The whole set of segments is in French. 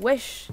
Wesh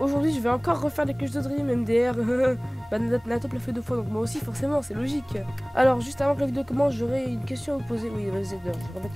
Aujourd'hui, je vais encore refaire des cloches de Dream, MDR. bah, Natop l'a fait deux fois, donc moi aussi, forcément, c'est logique. Alors, juste avant que la vidéo commence, j'aurais une question à vous poser. Oui, vas-y, je. Voilà.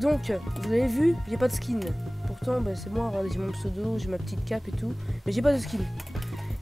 Donc, vous l'avez vu, j'ai pas de skin. Pourtant, bah, c'est moi, j'ai mon pseudo, j'ai ma petite cape et tout. Mais j'ai pas de skin.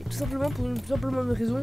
Et tout simplement, pour une tout simplement une raison,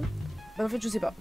bah, en fait, je sais pas.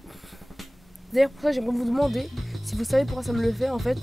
D'ailleurs, pour ça, j'aimerais vous demander si vous savez pourquoi ça me le fait, en fait.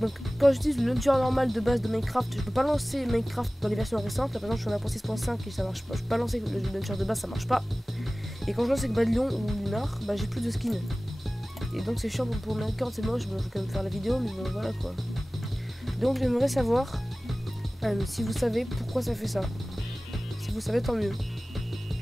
Donc quand j'utilise le launcher normal de base de Minecraft, je peux pas lancer Minecraft dans les versions récentes. Par exemple je suis en 6.5 et ça marche pas. Je peux pas lancer le launcher de base, ça marche pas. Et quand je lance avec Badlion ou Lunar, bah j'ai plus de skin. Et donc c'est chiant pour, pour Minecraft, c'est moche, bon, je vais quand même faire la vidéo, mais bon voilà quoi. Donc j'aimerais savoir euh, si vous savez pourquoi ça fait ça. Si vous savez tant mieux.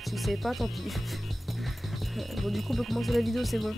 Si vous savez pas, tant pis. bon du coup on peut commencer la vidéo, c'est bon.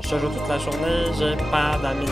Je joue toute la journée, j'ai pas d'amis.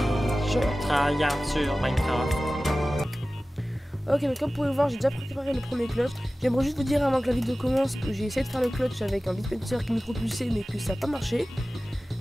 Je travaille sur Minecraft. Ok, mais comme vous pouvez le voir, j'ai déjà préparé le premier clutch. J'aimerais juste vous dire avant que la vidéo commence que j'ai essayé de faire le clutch avec un dispenser qui me propulsé mais que ça n'a pas marché.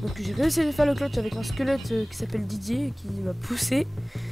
Donc j'ai réussi à faire le clutch avec un squelette euh, qui s'appelle Didier qui m'a poussé.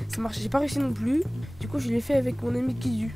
Ça marchait, j'ai pas réussi non plus. Du coup, je l'ai fait avec mon ami Kidu.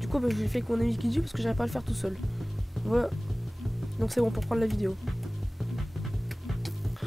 Du coup, bah, je l'ai fait avec mon ami Kidu parce que j'arrive pas à le faire tout seul. Voilà. Donc c'est bon pour prendre la vidéo.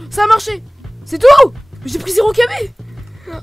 Ça a marché C'est tout J'ai pris 0 KB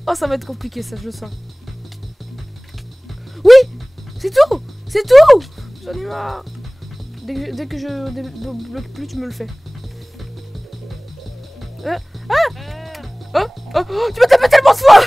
Oh, ça va être compliqué, ça, je le sens. Oui C'est tout C'est tout J'en ai marre dès que, je débloque plus, tu me le fais. Euh, ah oh, oh, oh, Tu m'as tapé tellement de fois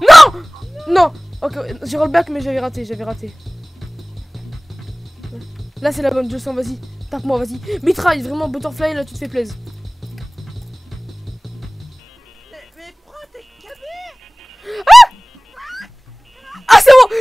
Non Non Ok, j'ai rollback, mais j'avais raté, j'avais raté. Là, c'est la bonne, je sens, vas-y. Tape-moi, vas-y. Mitraille, vraiment, Butterfly, là, tu te fais plaisir.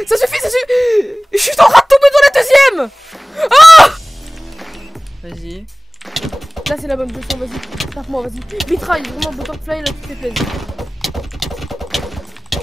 Ça suffit, ça suffit Je suis en train de tomber dans la deuxième Ah Vas-y. Là c'est la bonne position, vas-y. Tape-moi, vas-y. Mitraille, vraiment butterfly, là tu fais plaisir.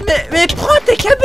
Mais, mais prends tes KB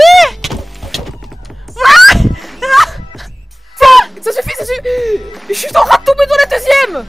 ah Ça suffit, ça suffit Je suis en train de tomber dans la deuxième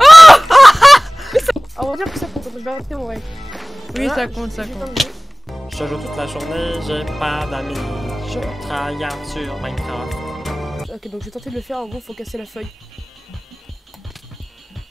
Ah, ah On va dire que ça compte, je vais arrêter mon rêve. Oui, ça compte, ça compte. Je joue toute la journée, j'ai pas d'amis. Je travaille sur Minecraft. Ok, donc je vais tenter de le faire. En gros, faut casser la feuille.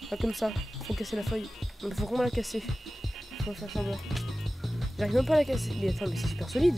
Pas comme ça. Faut casser la feuille. Il faut vraiment la casser. Faut faire semblant. J'arrive même pas à la casser. Mais attends, mais c'est super solide.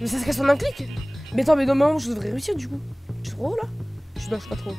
Mais ça se casse en un clic Mais attends, mais normalement, je devrais réussir du coup. Je suis trop haut là Je suis pas trop.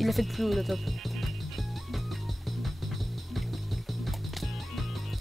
Il l'a fait de plus haut, la top.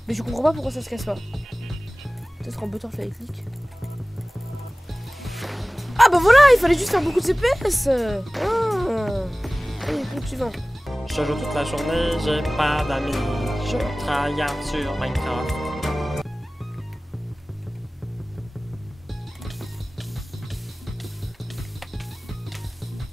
Mais je comprends pas pourquoi ça se casse pas. Peut-être en butterfly click. Ah bah voilà, il fallait juste faire beaucoup de CPS Ah Allez, groupe suivant. Je joue toute la journée, j'ai pas d'amis. Je travaille sur Minecraft.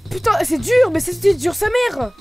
Putain, c'est dur, mais c'est dur sa mère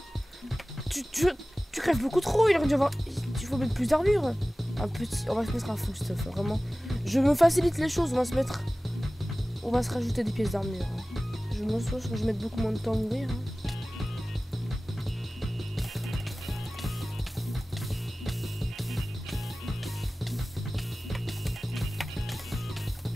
tu, tu, tu crèves beaucoup trop, il aurait dû avoir... Il faut mettre plus d'armure un petit. On va se mettre un full stuff, vraiment. Je me facilite les choses, on va se mettre. On va se rajouter des pièces d'armure. Hein. Je me souviens que je vais mettre beaucoup moins de temps à mourir. Hein.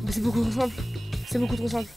Mais c'est beaucoup trop simple. C'est beaucoup trop simple.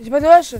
J'ai pas de hache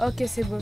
Ok, c'est bon.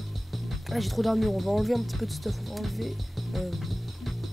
Ah, j'ai trop d'armure. On va enlever un petit peu de stuff. On va enlever. Euh,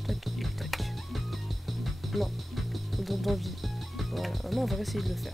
tac et tac. Non. Dans, vie. Voilà. Non, on va essayer de le faire.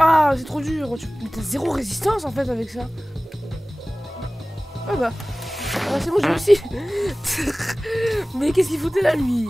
Ah, c'est trop dur. Tu as zéro résistance en fait avec ça. Ah bah. Ah, c'est bon, j'ai réussi. Mais qu'est-ce qu'il foutait là, lui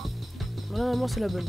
Normalement, c'est la bonne.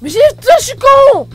Mais j'ai... Je suis con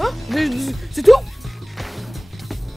Hein C'est tout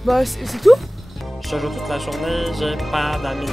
Bah, c'est tout Je joue toute la journée, j'ai pas d'amis.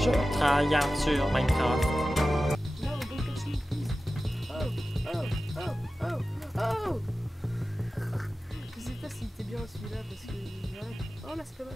Je tryhard sur Minecraft. Celui-là parce que. Oh là, c'est pas mal.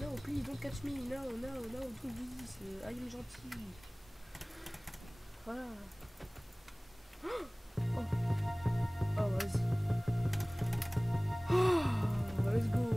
No, please, don't catch me. No, no, no, don't do this. I am gentil. Voilà. Oh, oh vas-y. Oh, let's go.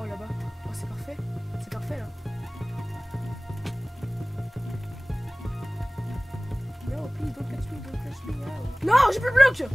Oh là-bas. Oh, c'est parfait. C'est parfait là. No, please, don't catch me, don't catch me. No, non j'ai plus le bloc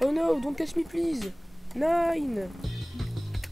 Oh no, don't catch me, please. Nine.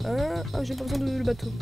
Hein? Oh, j'ai pas besoin de le bateau.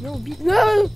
Non, bip. Non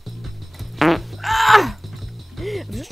Ah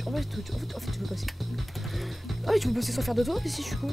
en fait, tu, en, fait, en fait, peux passer. Ah tu peux passer sans faire de toi, mais si je suis con.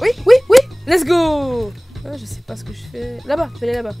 Oui, oui, oui Let's go ah, Je sais pas ce que je fais. Là-bas, vas aller là-bas.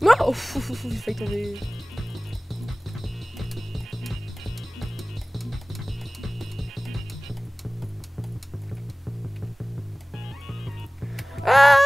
Non oh, fou, fou, tomber. Ah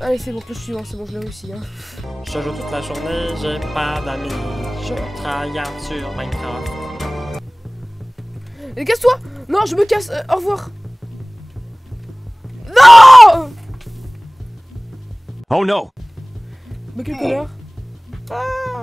Allez, c'est bon, cloche suivant, c'est bon, je l'ai réussi. Hein. Je joue toute la journée, j'ai pas d'amis. Je tryhard sur Minecraft. Et casse-toi Non, je me casse, euh, au revoir Non Oh no! Mais quel connard ah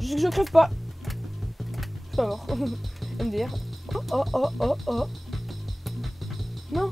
je, je crève pas Je suis pas mort. MDR. Oh, oh, oh, oh, oh. Non.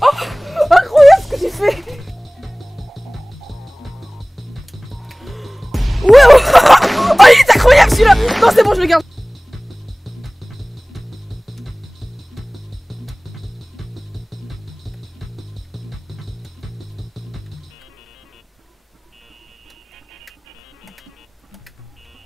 Oh Incroyable ce que j'ai fait Ouais Oh il est incroyable celui-là Non c'est bon je le garde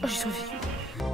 Oh j'ai survécu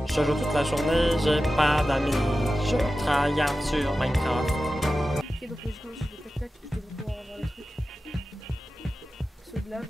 Je joue toute la journée, j'ai pas d'amis. Je tryhard sur Minecraft. Ok, donc logiquement, je fais tac tac, je devrais pouvoir avoir les trucs. Ceux de lave.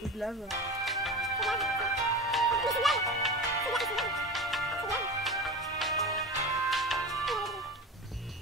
Ceux de lave.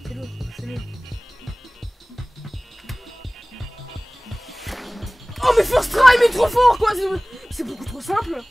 C'est l'eau, c'est l'eau. Oh, mais First Try, mais trop fort quoi! c'est- C'est beaucoup trop simple!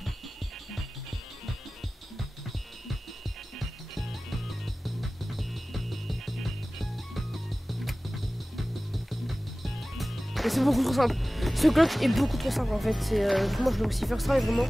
Mais c'est beaucoup trop simple. Ce clutch est beaucoup trop simple en fait. C'est euh, moi je dois aussi faire ça et vraiment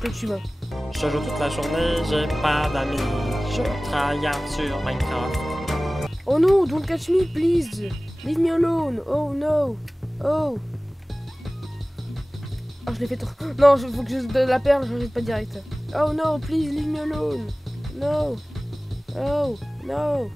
clutch humain. Je joue toute la journée, j'ai pas d'amis. Je tryhard sur Minecraft. Oh no, don't catch me please. Leave me alone. Oh no. Oh. Oh je l'ai fait trop. Non, il faut que je donne la perle, je jette pas direct. Oh no, please leave me alone. No. Oh, no.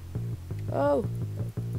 Oh.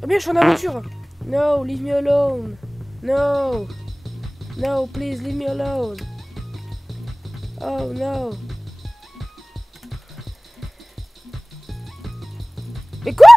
Oh bien, je suis en aventure. No, leave me alone. No. No, please leave me alone. Oh no. Mais quoi?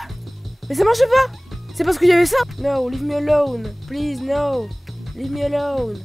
Mais ça marche pas? C'est parce qu'il y avait ça? No, leave me alone. Please, no. Leave me alone.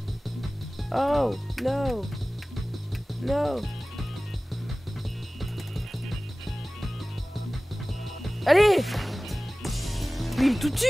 Oh, no. No. Allez est tout petit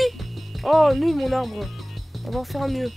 Oh, nul mon arbre. On va en faire mieux.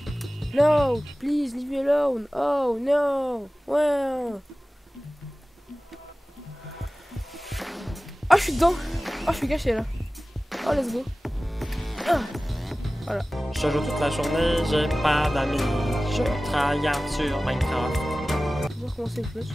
No, please, leave me alone. Oh, no. Ouais. Ah, je suis dedans. Ah, je suis caché là. Oh, let's go. Ah. Je joue toute la journée, j'ai pas d'amis. Je tryhard sur Minecraft. On va c'est le flush.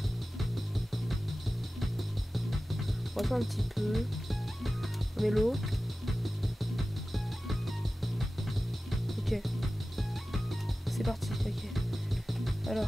On va faire un petit peu. On met l'eau. Alors.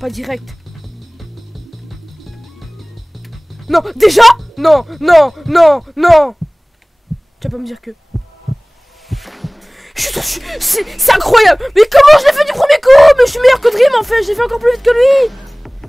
Pas direct. Non, déjà? Non, non, non, non. Tu vas pas me dire que... C'est incroyable. Mais comment je l'ai fait du premier coup? Mais je suis meilleur que Dream en fait. J'ai fait encore plus vite que lui.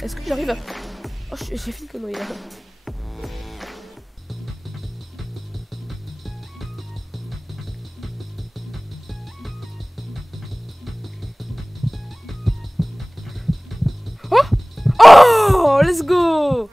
Est-ce que j'arrive à... Oh, j'ai j'ai fait une connerie là. Let's go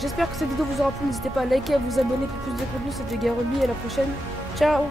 J'espère que cette vidéo vous aura plu. N'hésitez pas à liker, à vous abonner pour plus de contenu. C'était Garobi. À la prochaine. Ciao